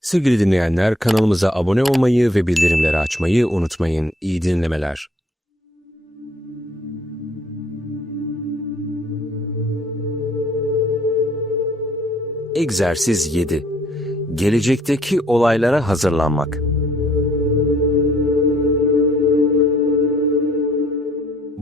Sevgili dinleyenler, kanalımıza abone olmayı ve bildirimleri açmayı unutmayın. İyi dinlemeler. Egzersiz 7. Gelecekteki olaylara hazırlanmak.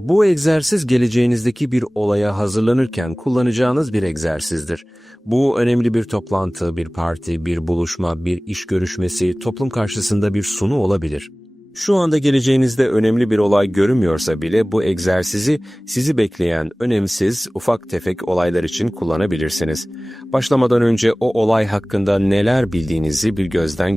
Bu egzersiz geleceğinizdeki bir olaya hazırlanırken kullanacağınız bir egzersizdir. Bu önemli bir toplantı, bir parti, bir buluşma, bir iş görüşmesi, toplum karşısında bir sunu olabilir. Şu anda geleceğinizde önemli bir olay görünmüyorsa bile bu egzersizi sizi bekleyen önemsiz, ufak tefek olaylar için kullanabilirsiniz. Başlamadan önce o olay hakkında neler bildiğinizi bir gözden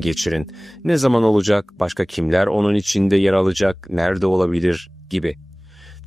geçirin. Ne zaman olacak, başka kimler onun içinde yer alacak, nerede olabilir gibi.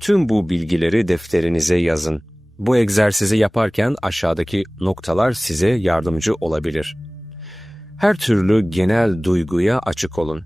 Tüm bu bilgileri defterinize yazın. Bu egzersizi yaparken aşağıdaki noktalar size yardımcı olabilir. Her türlü genel duyguya açık olun.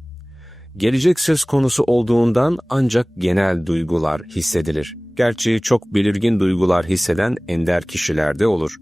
Gelecek söz konusu olduğundan ancak genel duygular hissedilir. Gerçi çok belirgin duygular hisseden ender kişilerde olur.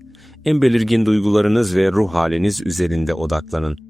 En belirgin duygularınız ve ruh haliniz üzerinde odaklanın.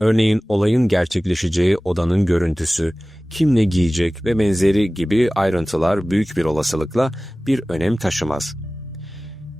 Örneğin olayın gerçekleşeceği odanın görüntüsü, kim ne giyecek ve benzeri gibi ayrıntılar büyük bir olasılıkla bir önem taşımaz.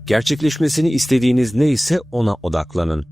Gerçekleşmesini istediğiniz ne ise ona odaklanın.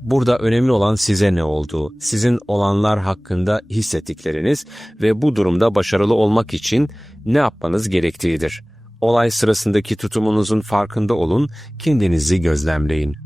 Burada önemli olan size ne olduğu, sizin olanlar hakkında hissettikleriniz ve bu durumda başarılı olmak için ne yapmanız gerektiğidir. Olay sırasındaki tutumunuzun farkında olun, kendinizi gözlemleyin.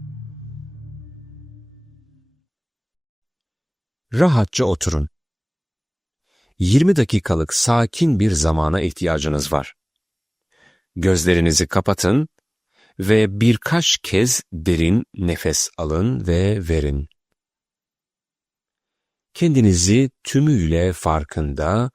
Rahatça oturun. 20 dakikalık sakin bir zamana ihtiyacınız var. Gözlerinizi kapatın ve birkaç kez derin nefes alın ve verin. Kendinizi tümüyle farkında,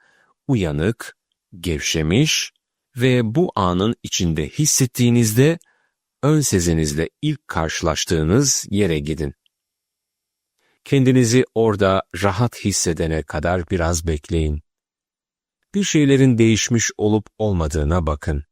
uyanık, gevşemiş ve bu anın içinde hissettiğinizde ön sezinizle ilk karşılaştığınız yere gidin. Kendinizi orada rahat hissedene kadar biraz bekleyin. Bir şeylerin değişmiş olup olmadığına bakın.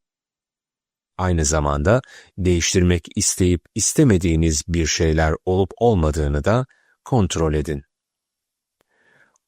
Aynı zamanda değiştirmek isteyip istemediğiniz bir şeyler olup olmadığını da kontrol edin.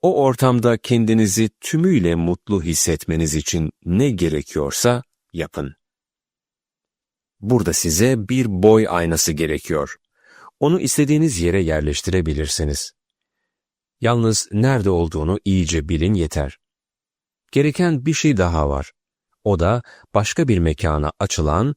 O ortamda kendinizi tümüyle mutlu hissetmeniz için ne gerekiyorsa yapın. Burada size bir boy aynası gerekiyor. Onu istediğiniz yere yerleştirebilirsiniz. Yalnız nerede olduğunu iyice bilin yeter. Gereken bir şey daha var. O da başka bir mekana açılan,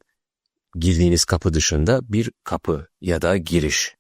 girdiğiniz kapı dışında bir kapı ya da giriş.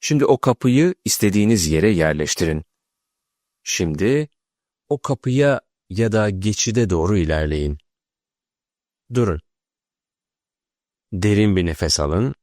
Şimdi o kapıyı istediğiniz yere yerleştirin. Şimdi o kapıya ya da geçide doğru ilerleyin. Durun. Derin bir nefes alın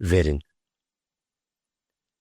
verin.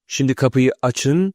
Şimdi kapıyı açın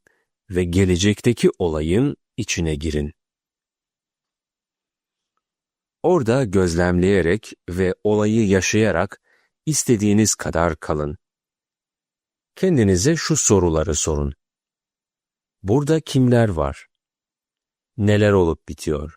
ve gelecekteki olayın içine girin. Orada gözlemleyerek ve olayı yaşayarak istediğiniz kadar kalın. Kendinize şu soruları sorun. Burada kimler var? Neler olup bitiyor?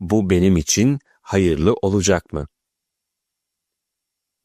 Bu benim için hayırlı olacak mı?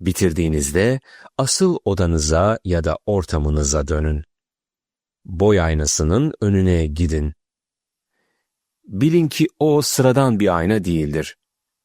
Bitirdiğinizde asıl odanıza ya da ortamınıza dönün. Boy aynasının önüne gidin. Bilin ki o sıradan bir ayna değildir.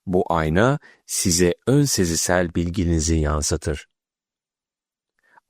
Bu ayna size ön sezisel bilginizi yansıtır.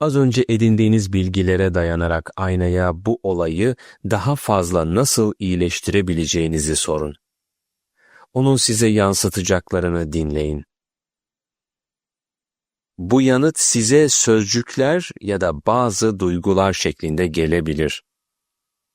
Az önce edindiğiniz bilgilere dayanarak aynaya bu olayı daha fazla nasıl iyileştirebileceğinizi sorun. Onun size yansıtacaklarını dinleyin. Bu yanıt size sözcükler ya da bazı duygular şeklinde gelebilir.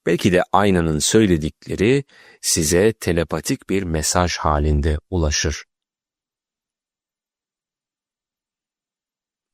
Belki de aynanın söyledikleri size telepatik bir mesaj halinde ulaşır.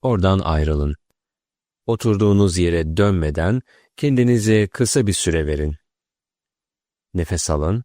Oradan ayrılın. Oturduğunuz yere dönmeden kendinize kısa bir süre verin. Nefes alın.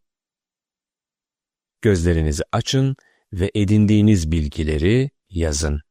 Gözlerinizi açın ve edindiğiniz bilgileri yazın.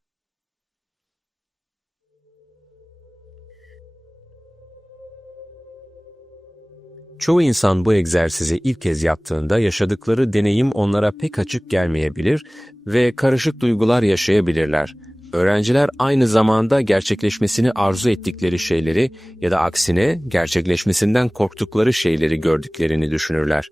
Çoğu insan bu egzersizi ilk kez yaptığında yaşadıkları deneyim onlara pek açık gelmeyebilir ve karışık duygular yaşayabilirler. Öğrenciler aynı zamanda gerçekleşmesini arzu ettikleri şeyleri ya da aksine gerçekleşmesinden korktukları şeyleri gördüklerini düşünürler.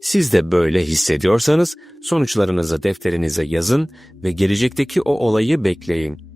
Siz de böyle hissediyorsanız sonuçlarınızı defterinize yazın ve gelecekteki o olayı bekleyin.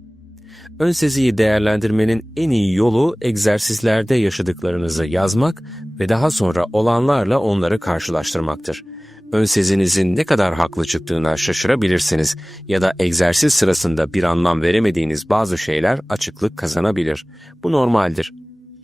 Ön seziyi değerlendirmenin en iyi yolu egzersizlerde yaşadıklarınızı yazmak ve daha sonra olanlarla onları karşılaştırmaktır. Ön sezinizin ne kadar haklı çıktığına şaşırabilirsiniz ya da egzersiz sırasında bir anlam veremediğiniz bazı şeyler açıklık kazanabilir. Bu normaldir.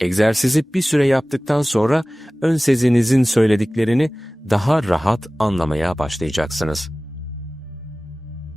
Egzersizi bir süre yaptıktan sonra ön sezinizin söylediklerini daha rahat anlamaya başlayacaksınız.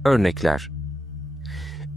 Örnekler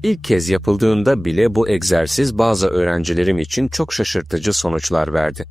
İlk kez yapıldığında bile bu egzersiz bazı öğrencilerim için çok şaşırtıcı sonuçlar verdi.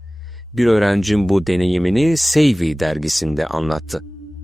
Bir öğrencim bu deneyimini Savvy dergisinde anlattı.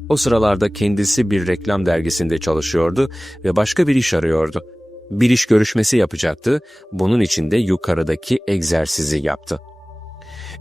O sıralarda kendisi bir reklam dergisinde çalışıyordu ve başka bir iş arıyordu. Bir iş görüşmesi yapacaktı, bunun için de yukarıdaki egzersizi yaptı.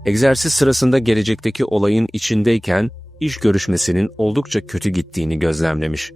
Egzersiz sırasında gelecekteki olayın içindeyken iş görüşmesinin oldukça kötü gittiğini gözlemlemiş.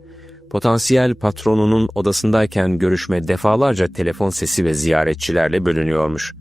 Potansiyel patronunun odasındayken görüşme defalarca telefon sesi ve ziyaretçilerle bölünüyormuş.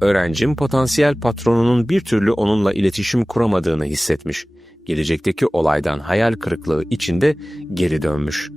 Öğrencim potansiyel patronunun bir türlü onunla iletişim kuramadığını hissetmiş. Gelecekteki olaydan hayal kırıklığı içinde geri dönmüş.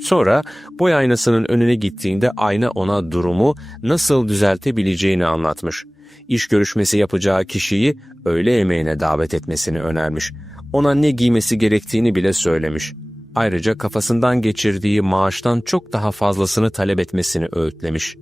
Sonra boy aynasının önüne gittiğinde ayna ona durumu nasıl düzeltebileceğini anlatmış. İş görüşmesi yapacağı kişiyi öğle yemeğine davet etmesini önermiş. Ona ne giymesi gerektiğini bile söylemiş. Ayrıca kafasından geçirdiği maaştan çok daha fazlasını talep etmesini öğütlemiş.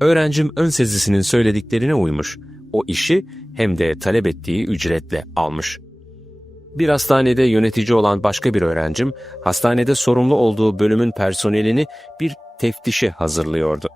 Öğrencim ön sezisinin söylediklerine uymuş. O işi hem de talep ettiği ücretle almış. Bir hastanede yönetici olan başka bir öğrencim, hastanede sorumlu olduğu bölümün personelini bir teftişe hazırlıyordu.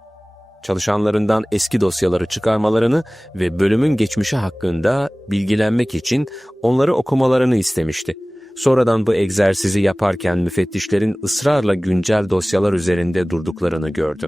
Çalışanlarından eski dosyaları çıkarmalarını ve bölümün geçmişi hakkında bilgilenmek için onları okumalarını istemişti. Sonradan bu egzersizi yaparken müfettişlerin ısrarla güncel dosyalar üzerinde durduklarını gördü.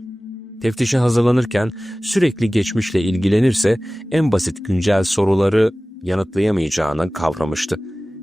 Teftişe hazırlanırken sürekli geçmişle ilgilenirse en basit güncel soruları yanıtlayamayacağını kavramıştı.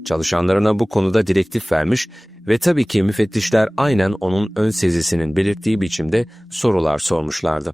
Çalışanlarına bu konuda direktif vermiş ve tabii ki müfettişler aynen onun ön sezisinin belirttiği biçimde sorular sormuşlardı.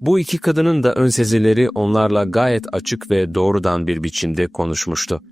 Bu iki kadının da ön sezileri onlarla gayet açık ve doğrudan bir biçimde konuşmuştu.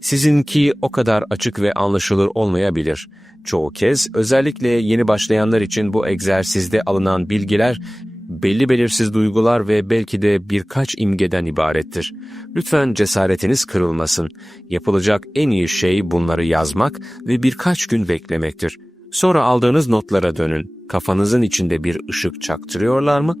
Sizinki o kadar açık ve anlaşılır olmayabilir. Çoğu kez özellikle yeni başlayanlar için bu egzersizde alınan bilgiler belli belirsiz duygular ve belki de birkaç imgeden ibarettir. Lütfen cesaretiniz kırılmasın. Yapılacak en iyi şey bunları yazmak ve birkaç gün beklemektir. Sonra aldığınız notlara dönün. Kafanızın içinde bir ışık çaktırıyorlar mı?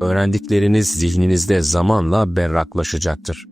Öğrendikleriniz zihninizde zamanla berraklaşacaktır.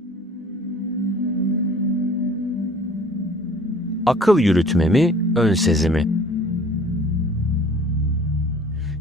Akıl yürütme mi, ön sezi mi?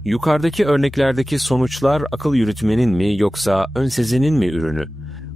Yukarıdaki örneklerdeki sonuçlar akıl yürütmenin mi yoksa ön sezinin mi ürünü?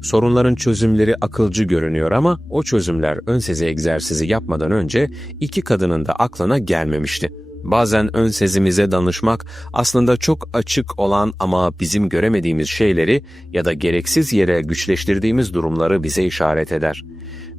Sorunların çözümleri akılcı görünüyor ama o çözümler ön sezi egzersizi yapmadan önce iki kadının da aklına gelmemişti. Bazen ön sezimize danışmak aslında çok açık olan ama bizim göremediğimiz şeyleri ya da gereksiz yere güçleştirdiğimiz durumları bize işaret eder.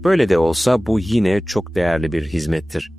Böyle de olsa bu yine çok değerli bir hizmettir.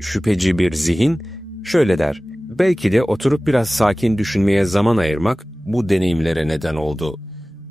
Şüpheci bir zihin şöyle der, belki de oturup biraz sakin düşünmeye zaman ayırmak bu deneyimlere neden oldu.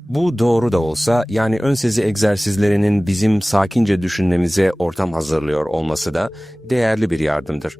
Bu doğru da olsa yani ön sezi egzersizlerinin bizim sakince düşünmemize ortam hazırlıyor olması da değerli bir yardımdır.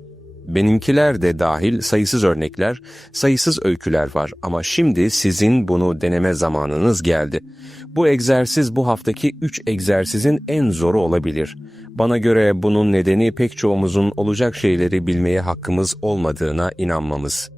Benimkiler de dahil sayısız örnekler, sayısız öyküler var ama şimdi sizin bunu deneme zamanınız geldi. Bu egzersiz bu haftaki üç egzersizin en zoru olabilir. Bana göre bunun nedeni pek çoğumuzun olacak şeyleri bilmeye hakkımız olmadığına inanmamız.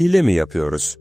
Hile mi yapıyoruz?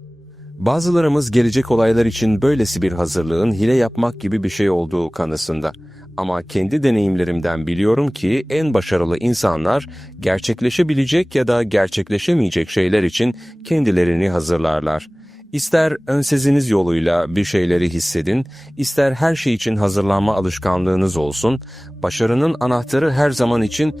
Bazılarımız gelecek olaylar için böylesi bir hazırlığın hile yapmak gibi bir şey olduğu kanısında. Ama kendi deneyimlerimden biliyorum ki en başarılı insanlar gerçekleşebilecek ya da gerçekleşemeyecek şeyler için kendilerini hazırlarlar. İster önseziniz yoluyla bir şeyleri hissedin, ister her şey için hazırlanma alışkanlığınız olsun, başarının anahtarı her zaman için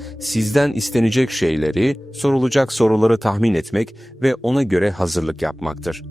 sizden istenecek şeyleri, sorulacak soruları tahmin etmek ve ona göre hazırlık yapmaktır.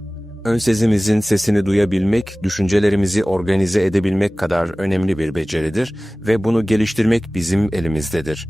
Önsezimizin sesini duyabilmek, düşüncelerimizi organize edebilmek kadar önemli bir beceridir ve bunu geliştirmek bizim elimizdedir.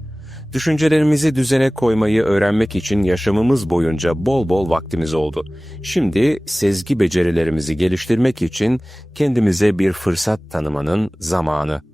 Düşüncelerimizi düzene koymayı öğrenmek için yaşamımız boyunca bol bol vaktimiz oldu. Şimdi sezgi becerilerimizi geliştirmek için kendimize bir fırsat tanımanın zamanı.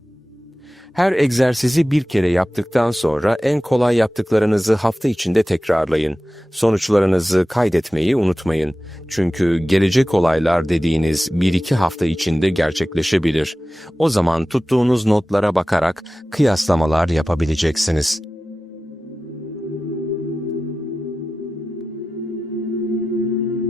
Her egzersizi bir kere yaptıktan sonra en kolay yaptıklarınızı hafta içinde tekrarlayın. Sonuçlarınızı kaydetmeyi unutmayın. Çünkü gelecek olaylar dediğiniz 1-2 hafta içinde gerçekleşebilir. O zaman tuttuğunuz notlara bakarak kıyaslamalar yapabileceksiniz.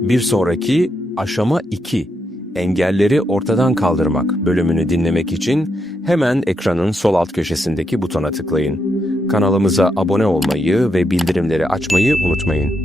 Bir sonraki aşama 2. Engelleri ortadan kaldırmak bölümünü dinlemek için hemen ekranın sol alt köşesindeki butona tıklayın. Kanalımıza abone olmayı ve bildirimleri açmayı unutmayın.